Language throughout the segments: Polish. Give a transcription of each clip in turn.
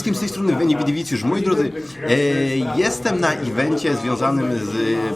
wszystkim, z tej strony Weni Widywicjusz. Moi drodzy, e, jestem na evencie związanym z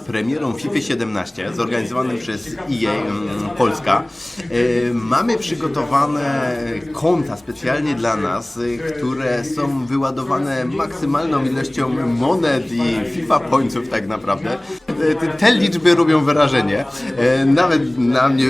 premierą FIFA 17, zorganizowanym przez EA mm, Polska. E, mamy przygotowane konta specjalnie dla nas, które są wyładowane maksymalną ilością monet i FIFA pońców tak naprawdę. E, te- liczby robią wrażenie. E, Nawet na mnie,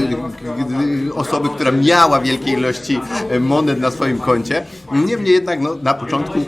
osoby, która miała wielkie ilości e, monet na swoim koncie. Niemniej jednak no, na początku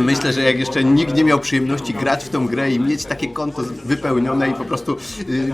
myślę, że jak jeszcze nikt nie miał przyjemności grać w tą grę i mieć takie konto wypełnione i po prostu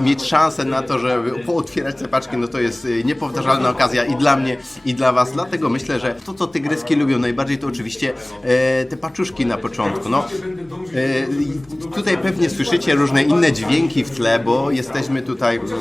mieć szansę na to, żeby pootwierać te paczki, no to jest niepowtarzalna okazja i dla mnie, i dla Was. Dlatego myślę, że to, co tygryski lubią najbardziej, to oczywiście te paczuszki na początku. No, tutaj pewnie słyszycie różne inne dźwięki w tle, bo jesteśmy tutaj mm,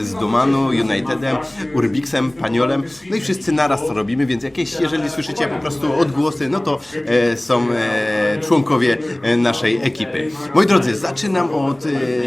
e, z Domanu, Unitedem, Urbixem, Paniolem, no i wszyscy naraz to robimy, więc jakieś, jeżeli słyszycie po prostu odgłosy, no to e, są e, członkowie e, naszej ekipy. Moi drodzy, zaczynam od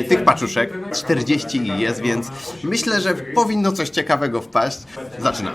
tych paczuszek, 40 i jest, więc myślę, że powinno coś ciekawego wpaść. Zaczynam.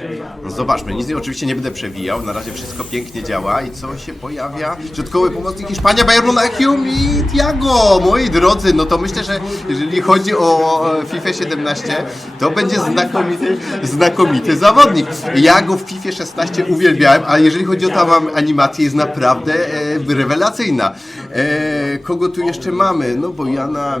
No Zobaczmy, nic oczywiście nie będę przewijał, na razie wszystko pięknie działa i co się pojawia? Środkowy pomocnik Hiszpania, Bayern Monachium i Tiago! Moi drodzy, no to myślę, że jeżeli chodzi o FIFA 17, to będzie znakomity, znakomity zawodnik. Ja go w FIFA 16 uwielbiałem, a jeżeli chodzi o tą animację, jest naprawdę e, rewelacyjna. E, kogo tu jeszcze mamy? No bo Jana,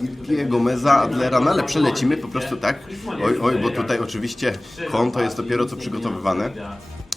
Witkie, Gomeza, Adlera, no ale przelecimy po prostu tak. Oj, oj, bo tutaj oczywiście konto jest dopiero co przygotowywane.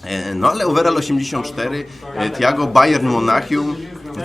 E, No ale overall 84, e, Thiago Bayern Monachium.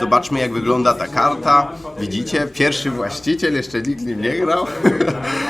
Zobaczmy jak wygląda ta karta. Widzicie, pierwszy właściciel, jeszcze nikt nim nie grał.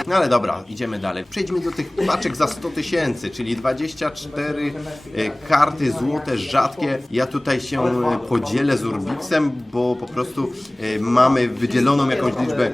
No ale dobra, idziemy dalej. Przejdźmy do tych paczek za 100 tysięcy, czyli 24 e, karty złote, rzadkie. Ja tutaj się e, podzielę z Urbixem, bo po prostu e, mamy wydzieloną jakąś liczbę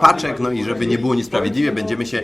paczek, no i żeby nie było niesprawiedliwie, będziemy się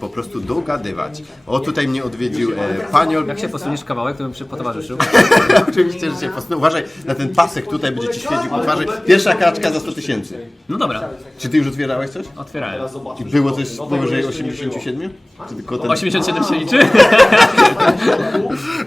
po prostu dogadywać. O, tutaj mnie odwiedził Paniol. Jak się posuniesz kawałek, to bym przy potowarzyszył. Oczywiście, że się posunął. Uważaj na ten pasek, tutaj będzie ci świecił po twarzy. Pierwsza kaczka za 100 tysięcy. No dobra, Czy ty już otwierałeś coś? otwierałem. I było coś powyżej 87? Czy tylko ten... 87 się liczy?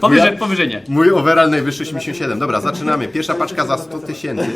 powyżej, powyżej nie. Mój overall najwyższy 87. Dobra, zaczynamy. Pierwsza paczka za 100 tysięcy.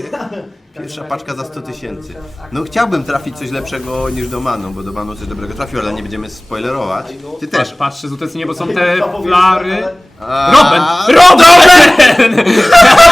Pierwsza paczka za 100 tysięcy. No chciałbym trafić coś lepszego niż do Manu, bo do Manu coś dobrego trafił, ale nie będziemy spoilerować. Ty Patrz, też. patrzę zupełnie, bo są te flary. A- Robin!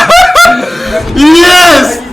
Robin!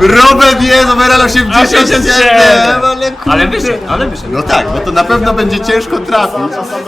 Robert jest, overall 87! 87. Ale kurde. Ale wyszedł, ale wyszedł. No tak, bo to na pewno będzie ciężko trafić.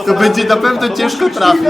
To będzie na pewno ciężko trafić.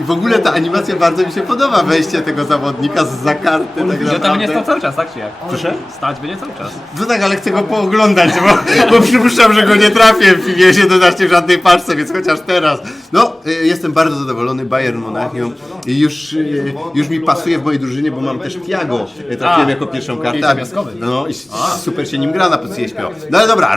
I w ogóle ta animacja bardzo mi się podoba, wejście tego zawodnika z za karty. Tak Że tam naprawdę. stał cały czas, tak czy jak? Proszę? Stać będzie cały czas. No tak, ale chcę go pooglądać, bo, bo przypuszczam, że go nie trafię w FIFA 17 w żadnej paczce, więc chociaż teraz. No, y, jestem bardzo zadowolony, Bayern Monachium. I już, y, już mi pasuje w mojej drużynie, bo mam też Tiago. Trafiłem A, jako pierwszą kartę. pięciopiaskowy. No i super się nim gra na pozycji śpiewa. No ale dobra,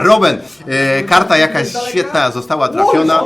Robin, y, karta jakaś świetna została trafiona.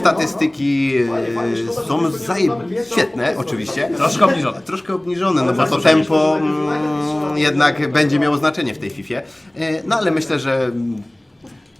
Statystyki y, są zaje... świetne, oczywiście. Troszkę obniżone. Troszkę obniżone, no bo to tempo mm, jednak będzie miało znaczenie w tej FIFA. E, No ale myślę, że mm,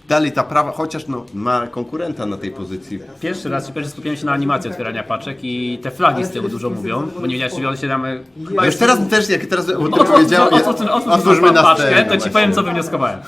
dalej ta prawa, chociaż no, ma konkurenta na tej pozycji. Pierwszy raz, pierwszy skupiłem się na animacji otwierania paczek i te flagi z tyłu dużo mówią, bo nie wiedziałem, czy one się tam... Chyba już teraz też, jak teraz o tym Otwórz, powiedział, otwórz, otwórz, otwórz otwórzmy na paczkę, to ci powiem, co wywnioskowałem.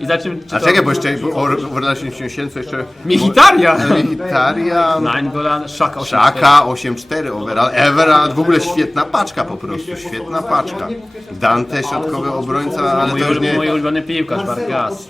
I zobaczymy, czy A to... czekaj, bo jeszcze o o relacji 87 co jeszcze... Michitaria! Militaria, Nainggolan, Szaka 8 Szaka 8-4 overall, Everard, w ogóle świetna paczka po prostu, świetna paczka. Dante, środkowy obrońca, ale to już nie... mój ulubiony piłkarz, Vargas.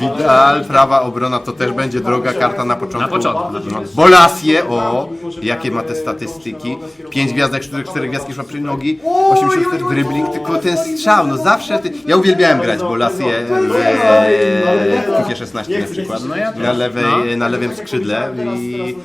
Widal, prawa obrona to też będzie droga karta na początku. Na początku, No. O, jakie ma te statystyki. 5 gwiazdek, 4, 4 gwiazdki szłapy nogi, 84 dribbling, tylko ten strzał, no zawsze ty... Ja uwielbiałem grać Bolasie w FIFA 16 na przykład, No na, lewej, na lewym skrzydle i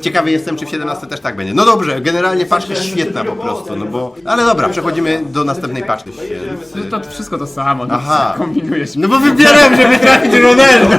ciekawy jestem, czy w 17 też tak będzie. No dobrze, generalnie paczka świetna po prostu, no bo... Ale dobra, przechodzimy do następnej paczki. No to wszystko to samo, no, Aha. kombinujesz. No bo wybieram, żeby trafić Ronaldo.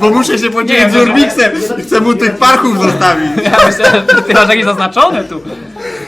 Bo muszę się podzielić z no, Urbixem i chcę mu tych parków zostawić. Ja myślałem, że ty masz jakieś zaznaczone tu.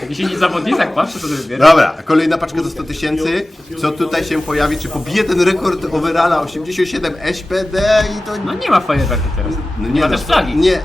Jakiś inni zawodnik, tak patrzę, co ty wybierasz. Dobra, kolejna paczka za 100 tysięcy. Co tutaj się pojawi? Czy pobije ten rekord overalla 87 SPD i to... No nie ma fajerwerku teraz. No nie ma no, też flagi. Nie.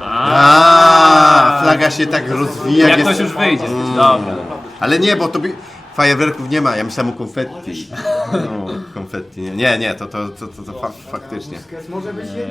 A, flaga się tak rozwija. Jak jest- ktoś już wyjdzie. Dobra. Ale nie, bo to by... fajerwerków nie ma, ja myślałem o konfetti. No, konfetti, nie, nie, nie to, to, to, to, to fa faktycznie.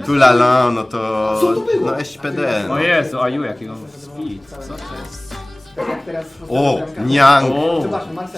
Tu la la, no to... No SPD. No. O Jezu, Aju, jakiego speed. Co to jest? O, Niang.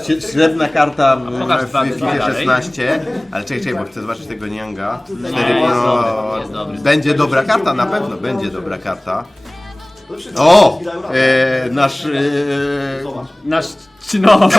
Sie- Średna karta w, pokaż w FIFA dwa dalej. 16, ale czekaj, czekaj, bo chcę zobaczyć tego Nianga. Cztery, jest no, dobry, jest dobry. Będzie dobra karta, na pewno będzie dobra karta. O! E, nasz e, nasz... No,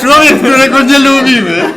człowiek, którego nie lubimy.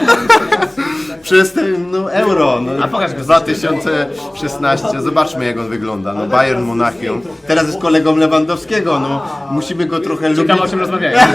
Przez ten no, euro, no, A pokaż go. 2016, zobaczmy jak on wygląda, no Bayern Monachium. Teraz jest kolegą Lewandowskiego, no musimy go trochę lubić. ciekawe o czym rozmawiają.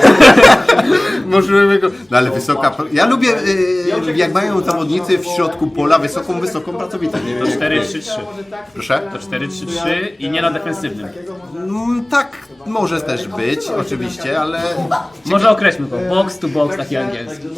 Możemy go. No ale wysoka. Ja lubię, y, jak mają zawodnicy w środku pola wysoką, wysoką pracowitą. To 4-3-3. Proszę? To 4-3-3 i nie na defensywnym. Mm, tak, może też być, oczywiście, ale. Może określmy go. Box to box, taki angielski.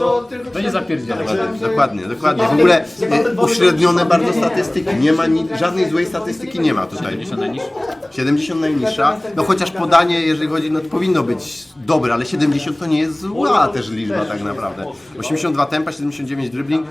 To nie zapierdzielę. Dokładnie, dokładnie. W ogóle y, uśrednione bardzo statystyki. Nie ma ni- żadnej złej statystyki nie ma tutaj. 50 najniższy. 70 najniższa. No chociaż podanie, jeżeli chodzi, no to powinno być dobre, ale 70 to nie jest zła też liczba tak naprawdę. 82 tempa, 79 dribbling.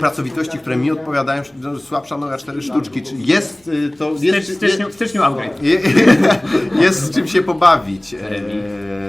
Pracowitości w premii odpowiadają no, słabsza noga 4 sztuczki. Czy jest y, to W jest, styczniu, w styczniu upgrade. je- jest z czym się pobawić. E,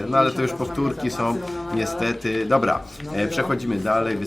No ale to już powtórki są niestety. Dobra, e, przechodzimy dalej.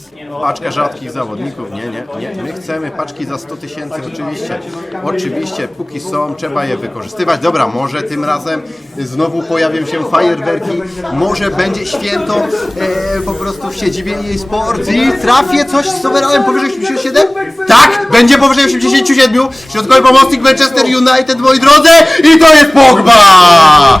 Paczka rzadkich zawodników. Nie, nie, nie. My chcemy paczki za 100 tysięcy oczywiście. Oczywiście, póki są, trzeba je wykorzystywać. Dobra, może tym razem znowu pojawią się fajerwerki. Może będzie święto e, po prostu w siedzibie jej sport i trafię coś z overallem powyżej 87? Tak, będzie powyżej 87. Środkowy pomocnik Manchester United, moi drodzy, i to jest Pogba!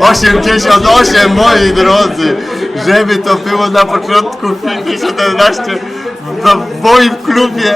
88, moi drodzy, żeby to było na początku FIFA 17 w moim klubie.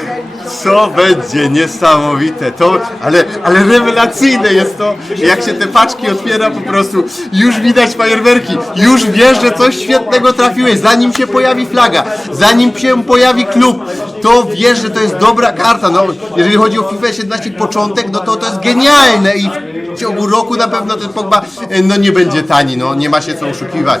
Co będzie niesamowite, to, ale, ale rewelacyjne jest to, jak się te paczki otwiera po prostu, już widać fajerwerki, już wiesz, że coś świetnego trafiłeś, zanim się pojawi flaga, zanim się pojawi klub, to wiesz, że to jest dobra karta, no, jeżeli chodzi o FIFA 17 początek, no to to jest genialne i w ciągu roku na pewno ten Pogba e, no nie będzie tani, no nie ma się co oszukiwać.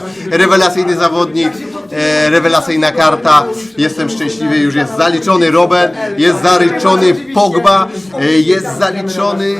Rewelacyjny zawodnik, e, rewelacyjna karta, jestem szczęśliwy, już jest zaliczony Robert, jest zaliczony Pogba, e, jest zaliczony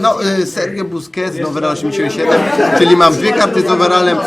no, e, Sergio Busquets z overall 87, czyli mam dwie karty z overallem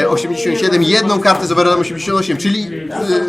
e, 87, jedną kartę z overallem 88, czyli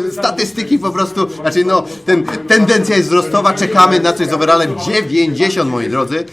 e, statystyki po prostu, znaczy no, ten, tendencja jest wzrostowa, czekamy na coś z overallem 90, moi drodzy.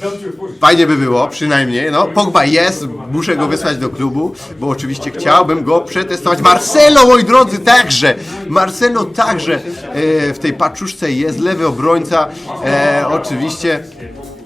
Fajnie by było, przynajmniej, no, Pogba jest, muszę go wysłać do klubu, bo oczywiście chciałbym go przetestować. Marcelo, moi drodzy, także, Marcelo także e, w tej paczuszce jest, lewy obrońca, e, oczywiście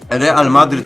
Real Madryt.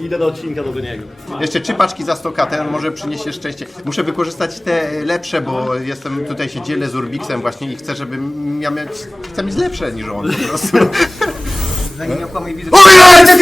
Idę do odcinka do niego. Jeszcze trzy paczki za 100 ten może przyniesie szczęście. Muszę wykorzystać te lepsze, bo jestem tutaj się dzielę z Urbixem właśnie i chcę, żeby ja mieć, chcę mieć lepsze niż on po prostu. O jest!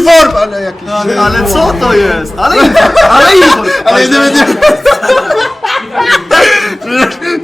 Inform! Inform! Ale jakiś... Ale co to jest? Ale info, ale info. Ale nie będzie...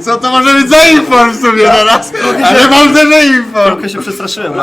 Co to może być za inform w sumie teraz? Ale mam że inform! Trochę się przestraszyłem.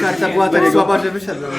Karta była tak słaba, że wyszedłem.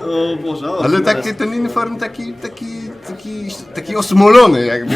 O Boże, o, Ale taki, ten inform taki, taki, taki, taki osmolony jakby,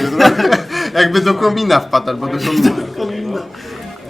jakby do komina wpadł albo do komina.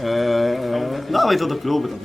Eee, Dawaj to do klubu. Tam.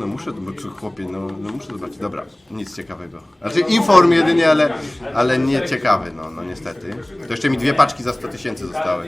No, muszę, bo czy chłopie, no, no muszę zobaczyć. Dobra, nic ciekawego. Znaczy inform jedynie, ale, ale nie ciekawy, no, no niestety. To jeszcze mi dwie paczki za 100 tysięcy zostały.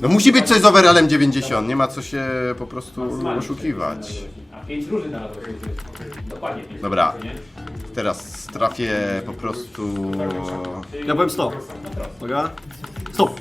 No musi być coś z overallem 90, nie ma co się po prostu oszukiwać. Dobra, teraz trafię po prostu... Ja byłem 100. Uwaga. Stop.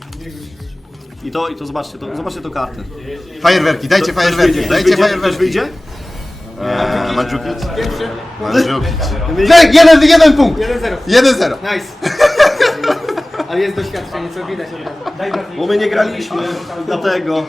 I to, i to zobaczcie, to, zobaczcie tą kartę. Fajerwerki, dajcie Ktoś fajerwerki, dajcie Ktoś wyjdzie? Ktoś fajerwerki. wyjdzie? Eee, Mandzukic? Mandzukic. Wyjdzie? Tak, jeden, jeden punkt! 1-0. 1-0. Nice. Ale jest doświadczenie, co widać od razu. Bo my nie graliśmy, dlatego.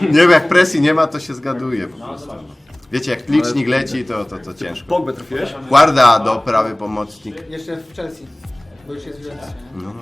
Nie wiem, jak presji nie ma, to się zgaduje po prostu. Wiecie, jak licznik leci, to, to, to ciężko. Pogbę trafiłeś? Guarda do prawy pomocnik. Jeszcze w Chelsea, bo już jest w Chelsea. No,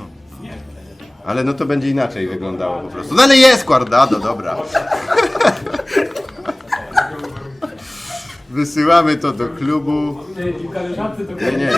Ale no to będzie inaczej wyglądało po prostu. No ale jest Guardado, dobra. Wysyłamy to do klubu. Nie, nie, nie.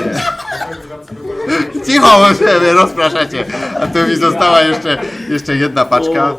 Cicho, bo się rozpraszacie. A tu mi została jeszcze, jeszcze jedna paczka.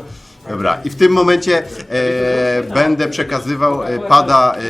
Dobra, i w tym momencie e, będę przekazywał e, pada. E,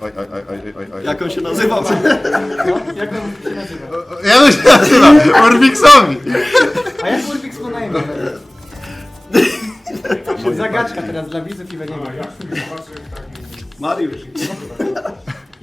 oj, oj, oj, oj, oj, oj. Jak on się nazywa? Ja to się nazywa Orbixowi. A jak Urbix ma na imię? Zagadka teraz dla widzów i we nie Mariusz.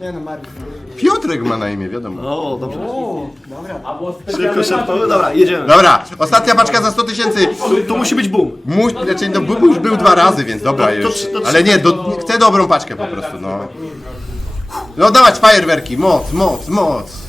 Nie no, Mariusz. Piotrek ma na imię, wiadomo. O, dobrze. O, dobra. Szybko, szybko. Dobra, jedziemy. Dobra, ostatnia paczka za 100 tysięcy. Tu, tu musi być boom. Mu, znaczy, no, był już był dwa razy, więc dobra To- to- już. to- Ale nie, do, chcę dobrą paczkę po prostu, no. No dawać fajerwerki, moc, moc, moc.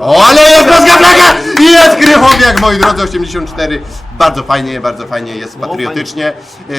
O, ale jest polska flaga! I jest Krychowiak, moi drodzy, 84. Bardzo fajnie, bardzo fajnie, jest patriotycznie.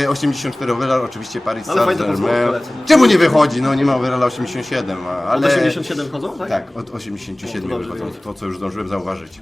E, 84 overall, oczywiście Paris Ale fajne Saint-Germain. polecam. Czemu nie wychodzi? No nie ma overalla 87, a- Od ale... 87 chodzą, tak? Tak, od 87 dobrze wychodzą, wiedzieć. to co już zdążyłem zauważyć.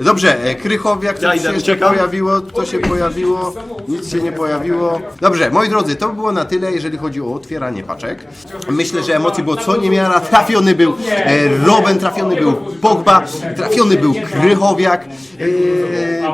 Dobrze, e, Krychowiak, Ja coś idę, się jeszcze uciekam. pojawiło, to się pojawiło, nic się nie pojawiło. Dobrze, moi drodzy, to było na tyle, jeżeli chodzi o otwieranie paczek. Myślę, że emocji było co niemiara, trafiony był e, Robben, trafiony był Pogba, trafiony był Krychowiak. E,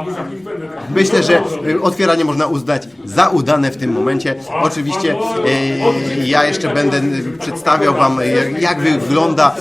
Myślę, że e, otwieranie można uznać za udane w tym momencie. Oczywiście e, ja jeszcze będę przedstawiał Wam, e, jak- wygląda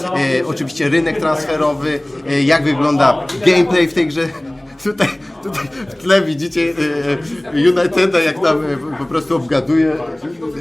oczywiście rynek transferowy, jak wygląda gameplay w tej grze. Tutaj, tutaj w tle widzicie e, Uniteda, jak tam e, po prostu obgaduje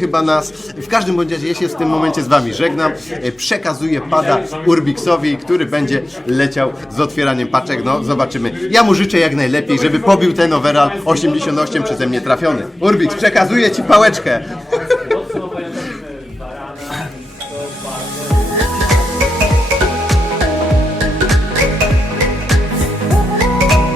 chyba nas. W każdym bądź razie ja się w tym momencie z Wami żegnam. Przekazuję pada Urbixowi, który będzie leciał z otwieraniem paczek. No, zobaczymy. Ja mu życzę jak najlepiej, żeby pobił ten overall 88 przeze mnie trafiony. Urbix, przekazuję Ci pałeczkę.